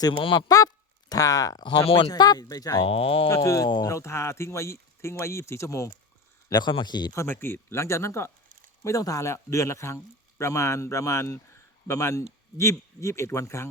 ซึมออกมาปั๊บทาฮอร์โมนไม่ใช่ปั๊บไม่ใช่อ๋อก็คือเราทาทิ้งไว้ทิ้งไว้ยี่สิบสี่ชั่วโมง แล้วค่อยมาขีดค่อยมากรีด หลังจากนั้นก็ไม่ต้องทาแล้วเดือนละครั้ง ประมาณประมาณประมาณยี่ยี่สิบเอ็ดวันครั้ง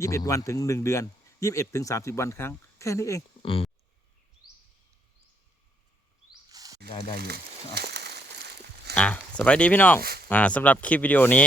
ยี่สิบเอ็ดวันถึงหนึ่งเดือนยี่สิบเอ็ดถึงสามสิบวันครั้ง แค่นี้เองอืมได้ได้อยู่อะอะสบายดีพี่น้องอ่าสำหรับคลิปวิดีโอนี้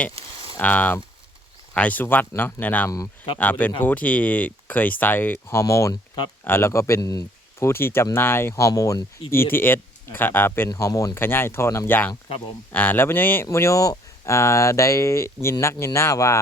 อ่า ไอสุวัตเนาะแนะนครับำอ่าสวัสดีเป็นครับผู้ที่เคยใส่ฮอร์โมนครับอ่าแล้วก็เป็นผู้ที่จำหน่ายฮอร์โมน ETS ETS ครับ อ่าเป็นฮอร์โมนขยายท่อน้ำยาง ครับผม อ่าแล้ววันนี้มุโยอ่าได้ยินนักยินหน้าว่า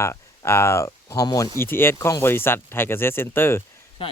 อ่าฮอร์โมน ETS ของบริษัทไทยเกษตรเซ็นเตอร์ใช่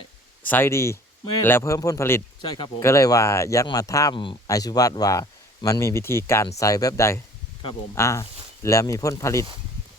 ใช้ดี แม่และเพิ่มผลผลิตใช่ครับผม ก็เลยว่าอยักมาท่ามไอสุวัตว่ามันมีวิธีการใส่แบบใด ครับผม อ่าแล้วมีผลผลิต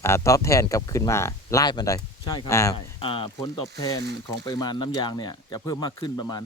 อ่าตอบแทนกลับขึ้นมาไล่ปันใดใช่ครับอ่า ใช่อ่าผลตอบแทนของปริมาณน้ำยางเนี่ยจะเพิ่มมากขึ้นประมาณ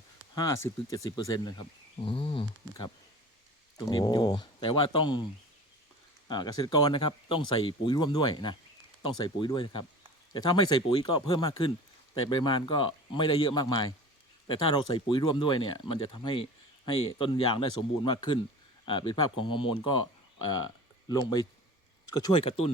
50-70%นะครับอืม นะครับ ตรงนี้โอ้มันอยู่แต่ว่าต้องอ่าเกษตรกรนะครับ ต้องใส่ปุ๋ยร่วมด้วยนะต้องใส่ปุ๋ยด้วยนะครับ แต่ถ้าไม่ใส่ปุ๋ยก็เพิ่มมากขึ้น แต่ปริมาณก็ไม่ได้เยอะมากมาย แต่ถ้าเราใส่ปุ๋ยร่วมด้วยเนี่ย มันจะทำให้ให้ต้นยางได้สมบูรณ์มากขึ้นอ่าเป็นภาพของฮอร์โมนก็อ่าลงไปก็ช่วยกระตุ้น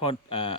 ท่อนอ่า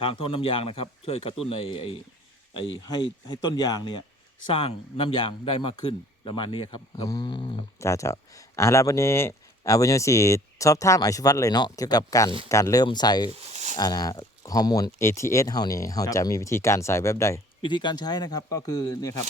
ทางท่อน้ำยางนะครับ ช่วยกระตุ้นในไอไอให้ให้ต้นยางเนี่ยสร้างน้ำยางได้มากขึ้นประมาณนี้ครับครับอืมจ้าเจ้าอ่าแล้ววันนี้อ่าวันนี้สิชอบถามไอสุวัตเลยเนาะเกี่ยวกับการการเริ่มใส่อ่านะฮอร์โมน ATS เฮานี่เฮาจะมีวิธีการใส่แบบใดวิธีการใช้นะครับก็คือเนี่ยครับ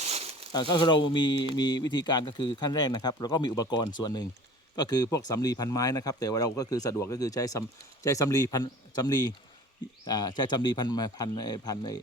เอ่อก็คือเรามีมีวิธีการก็คือขั้นแรกนะครับเราก็มีอุปกรณ์ส่วนหนึ่งก็คือพวกสำลีพันไม้นะครับ แต่ว่าเราก็คือสะดวกก็คือใช้สำใช้สำลีพันสำลีอ่า ใช้สำลีพันไม้พันไอ้พันไอ้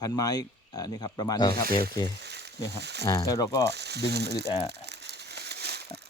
พันไม้อ่านี่ครับประมาณโอนี้ครับเคโอเคเนี่ยครับอ่าแล้วเราก็ดึงเอ่อ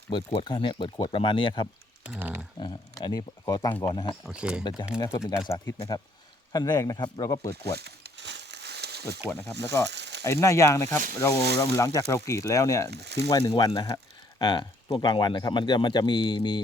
เปิดขวดข้างเนี้ยเปิดขวดประมาณนี้ครับอ่าอ่าอันนี้ขอตั้งก่อนนะฮะโอเคเป็นครั้งแรกเพื่อเป็นการสาธิตนะครับ ขั้นแรกนะครับ เราก็เปิดขวด เปิดขวดนะครับ แล้วก็ไอ้หน้ายางนะครับ เราเราหลังจากเรากรีดแล้วเนี่ยทิ้งไว้หนึ่งวันนะฮะอ่าช่วงกลางวันนะครับ มันจะมันจะมีมี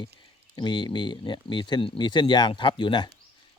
มีมีเนี่ยมีเส้นมีเส้นยางทับอยู่นะ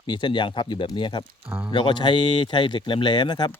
มีเส้นยางทับอยู่แบบนี้ครับ อ๋อเราก็ใช้ใช้เหล็กแหลมๆนะครับ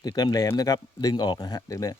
เหล็กแหลมๆนะครับ ดึงออกนะฮะเหล็กเลย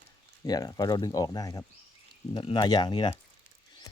เนี่ยก็เราดึงออกได้ครับหน้าหน้ายางนี้นะ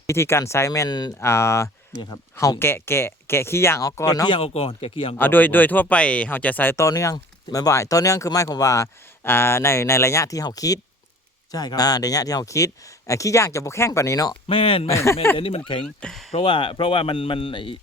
วิธีการใส่แม่นอ่าเนี่ยครับเฮาแกะแกะแกะขี้ยางออกก่อนแกะเนาะขี้ยางออกก่อนแกะขี้ยางออกอ่าโดยก่อนโดยทั่วไปเฮาจะใส่ต่อเนื่องไม่บ่อยต่อเนื่องคือหมายความว่าอ่าในในระยะที่เฮาคิด ใช่ครับอ่าในระยะที่เฮาคิดอ่าขี้ยางจะบ่แข็งปานนี้เนาะ แม่นแม่นแม่นแต่นี่มันแข็ง เพราะว่าเพราะว่ามันมัน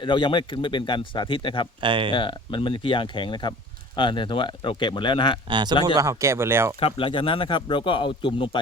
เรายังไม่ไม่เป็นการสาธิตนะครับเออเออ มันมันขี้ยางแข็งนะครับอ่าเนี่ยถือว่าเราเก็บหมดแล้วนะฮะอ่าสมมุติว่าเฮาแกะไปแล้ว ครับหลังจากนั้นนะครับเราก็เอาจุ่มลงไป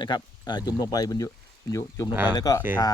นะครับอ่าจุ่มลงไปบนยุบนยุจุ่มลงไปอ่าแล้วก็โอเค ทา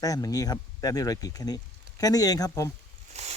แต้มอย่างนี้ครับแต้มที่เรากรีดแค่นี้ แค่นี้เองครับผม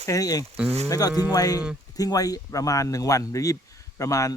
แค่นี้เอง อืมแล้วก็ทิ้งไว้ทิ้งไว้ประมาณหนึ่งวันหรือยี่ประมาณ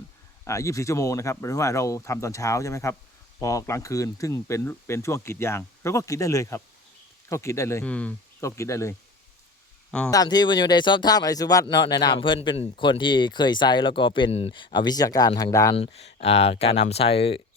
อ่ายี่สิบสี่ชั่วโมงนะครับหรือว่าเราทำตอนเช้าใช่ไหมครับ พอกลางคืนซึ่งเป็นเป็นช่วงกรีดยางเราก็กรีดได้เลยครับก็กรีดได้เลยอืมก็กรีดได้เลย ตามที่วันอยู่ได้สอบถามไอสุวัตเนาะแนะครับนำเพิ่นเป็นคนที่เคยใช้แล้วก็เป็นอ่าวิชาการทางด้านอ่าการนำใช้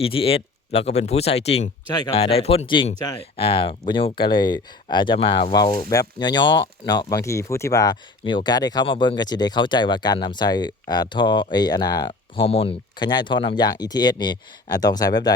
ETS แล้วก็เป็นผู้ใช้จริงใช่ครับอ่าใช่ได้พ้นจริงใช่อ่าบุญยูก็เลยอาจจะมาเว้าแบบย่อๆเนาะบางทีผู้ที่ว่ามีโอกาสได้เข้ามาเบิ่งก็สิได้เข้าใจว่าการนำใส่อ่าท่อไออันน่ะฮอร์โมนขยายท่อน้ำยาง ETS นี่อ่าต้องใส่แบบใด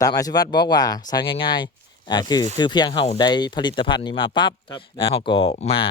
ตามอาชีวัตบอกว่าใช้ง่ายๆอ่าคือคือเพียงเฮาได้ผลิตภัณฑ์นี้มาปั๊บครับอ่าเฮาก็มา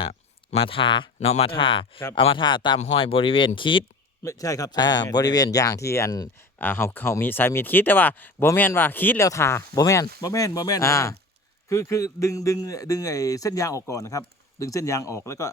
มาทาเนาะมาทาครับเอามาทาตามห้อยบริเวณคิด ไม่ใช่ครับใช่อ่าแม่นบริเวณอย่างที่อันอ่าเฮาเฮามีสายมีดคิดแต่ว่าบ่แม่นว่าคิดแล้วทาบ่แม่น บ่แม่นบ่แม่นอ่าบ่แม่นคือคือดึงดึงดึงไอ้เส้นยางออกก่อนนะครับ ดึงเส้นยางออกแล้วก็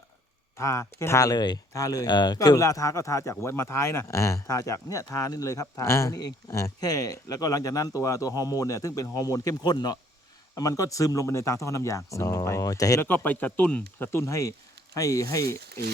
ทาแค่นั้นทาองเลย ทาเลยเออก็คือ เวลาทาก็ทาจากหัวมาท้ายนะอ่า ทาจากเนี่ยทานี่เลยครับทาอ่า แค่นี้เอง อ่า แค่แล้วก็หลังจากนั้นตัวตัวฮอร์โมนเนี่ยซึ่งเป็นฮอร์โมนเข้มข้นเนาะมันก็ซึมลงไปในทางท่อน้ำยางซึมลงไป อ๋อจะเฮ็ดแล้วก็ไปกระตุ้นกระตุ้นให้ให้ให้ไอ้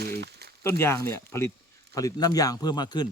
ต้นยางเนี่ยผลิต ผลิตน้ำยางเพิ่มมากขึ้น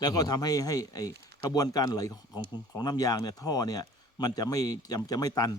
แล้วก็ทำให้ให้ไอ้กระบวนการไหลของของของน้ำยางเนี่ยท่อเนี่ยมันจะไม่จะจะไม่ตัน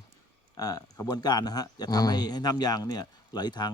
อ่ากระบวนการนะฮะจะทำให้ให้น้ำยางเนี่ยไหลทาง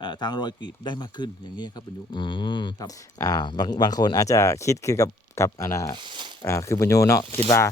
อ่าทางรอยกรีดได้มากขึ้นอย่างนี้ยครับเป็นยุอืมครับอ่าบางบางคนอาจจะคิดคือกับกับอันน่ะอ่าคือบุญโยเนาะคิดว่า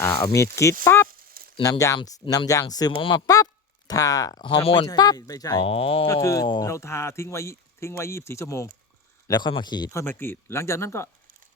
อ่าเอามีดกรีดปั๊บน้ำยางน้ำยางซึมออกมาปั๊บทาฮอร์โมนไม่ใช่ปั๊บไม่ใช่อ๋อก็คือเราทาทิ้งไว้ทิ้งไว้ยี่สิบสี่ชั่วโมง แล้วค่อยมาขีดค่อยมากรีด หลังจากนั้นก็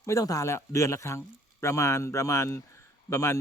ไม่ต้องทาแล้วเดือนละครั้ง ประมาณประมาณประมาณ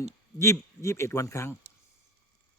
ยี่ยี่สิบเอ็ดวันครั้ง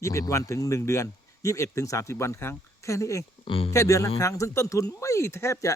ยี่สิบเอ็ดวันถึงหนึ่งเดือนยี่สิบเอ็ดถึงสามสิบวันครั้ง แค่นี้เองอืมแค่เดือนละครั้ง ซึ่งต้นทุนไม่แทบจะ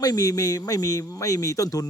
ไม่มีมีไม่มีไม่มีต้นทุน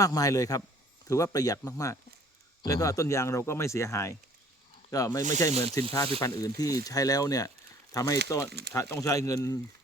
มากมายเลยครับ ถือว่าประหยัดมากๆ แล้วก็ต้นยางเราก็ไม่เสียหาย ก็ไม่ไม่ใช่เหมือนสินค้าผลิตภัณฑ์อื่นที่ใช้แล้วเนี่ยทำให้ต้นต้องใช้เงิน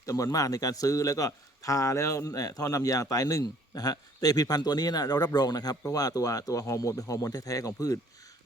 จำนวนมากในการซื้อแล้วก็ ทาแล้วเอ่อท่อนำยางตายนึ่งนะฮะแต่ผลิตภัณฑ์ตัวนี้นะเรารับรองนะครับ เพราะว่าตัวตัวฮอร์โมนเป็นฮอร์โมนแท้ๆของพืช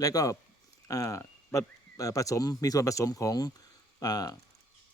แล้วก็ผเอ่อผสมมีส่วนผสมของอ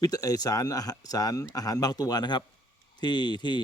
วิตสารสารอาหารบางตัวนะครับ ที่ที่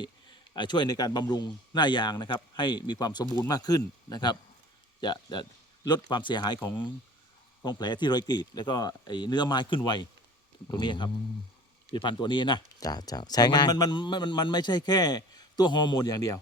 ช่วยในการบำรุงหน้ายางนะครับ ให้มีความสมบูรณ์มากขึ้นนะครับ จะจะลดความเสียหายของของแผลที่รอยกรีด แล้วก็เนื้อไม้ขึ้นไวตรงนี้ครับ ผลิตภัณฑ์ตัวนี้นะจ้าจ้าใช้ง่ายมันมันมันมันมันไม่ใช่แค่ตัวฮอร์โมนอย่างเดียว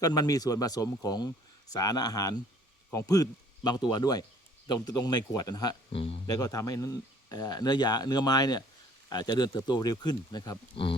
ก็มันมีส่วนผสมของสารอาหารของพืชบางตัวด้วย ตรงตรงในขวดนะฮะอืมแล้วก็ทำให้นั้นเอ่อเนื้อยาเนื้อไม้เนี่ยอาจจะเดินเติบโตเร็วขึ้นนะครับ อื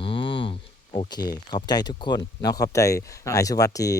มโอเค ขอบใจทุกคนเนาะขอบใจครับไอสุวัตที่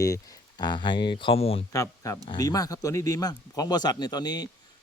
อ่าให้ข้อมูลครับครับอ่าดีมากครับตัวนี้ดีมาก ของบริษัทเนี่ยตอนนี้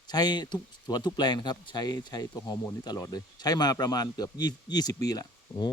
ใช้ทุกสวนทุกแปลงนะครับ ใช้ใช้ตัวฮอร์โมนนี้ตลอดเลย ใช้มาประมาณเกือบยี่สิบปีแล้วโอ้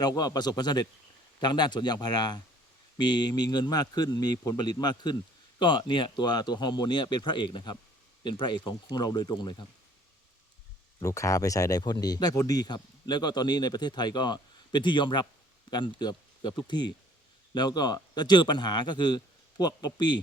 เราก็ประสบความสำเร็จทางด้านสวนยางพารา มีมีเงินมากขึ้น มีผลผลิตมากขึ้น ก็เนี่ยตัวตัวฮอร์โมนเนี้เป็นพระเอกนะครับ เป็นพระเอกของของเราโดยตรงเลยครับ ลูกค้าไปใช้ได้พ้นดี ได้ผลดีครับ แล้วก็ตอนนี้ในประเทศไทยก็เป็นที่ยอมรับกันเกือบเกือบทุกที่ แล้วก็ก็เจอปัญหาก็คือพวกก๊อปปี้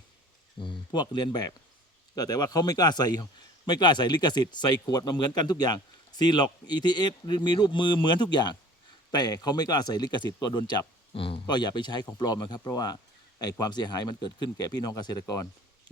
อืมพวกเรียนแบบ ก็แต่ว่าเขาไม่กล้าใส่ ไม่กล้าใส่ลิขสิทธิ์ใส่ขวดมาเหมือนกันทุกอย่างซีล็อก ETS มีรูปมือเหมือนทุกอย่าง แต่เขาไม่กล้าใส่ลิขสิทธิ์ตัวโดนจับอืมก็อย่าไปใช้ของปลอมนะครับ เพราะว่าไอ้ความเสียหายมันเกิดขึ้นแก่พี่น้องเกษตรกร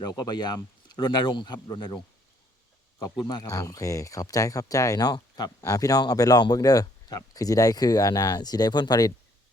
เราก็พยายามรณรงค์ครับรณรงค์ขอบคุณมากครับอ่าผม โอเคขอบใจขอบใจเนาะครับอ่าพี่น้องเอาไปลองเบิ่งเด้อครับคือสิได้คืออานาสิได้ผลผลิต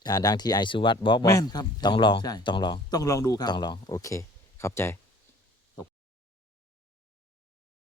อ่าดังที่ไอสุวัตบอกบอกแม่นครับต้องลองใช่ ต้องลองต้องลองดูครับ ต้องลองโอเคขอบใจ